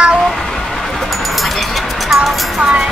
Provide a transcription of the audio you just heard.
cow. What is? Cow.